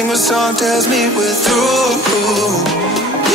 single song tells me we're through.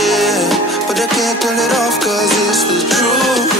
Yeah, but I can't turn it off cause it's the truth.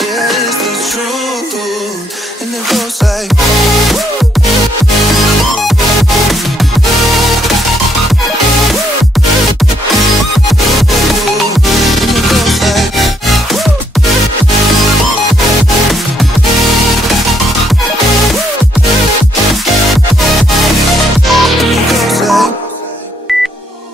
Yeah, it's the truth. And it goes like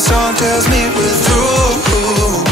song tells me we're through.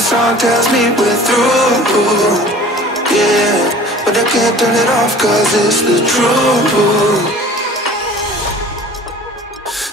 song tells me we're through. Yeah, but I can't turn it off cause it's the truth.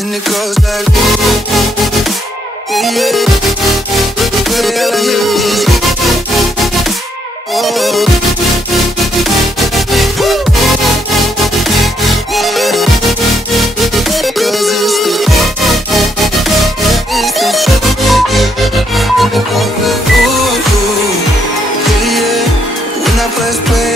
And it goes like.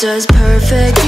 Does perfect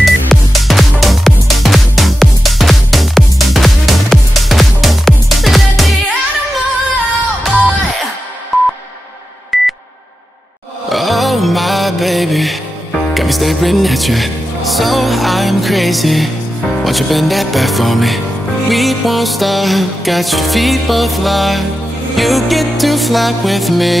Don't stop Got your feet both locked. You get to fly with me.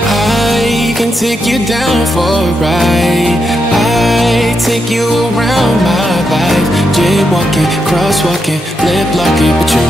I can take you down for a ride. I take you around my life. Jaywalking, crosswalking, lip locking But you,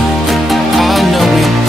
I know it.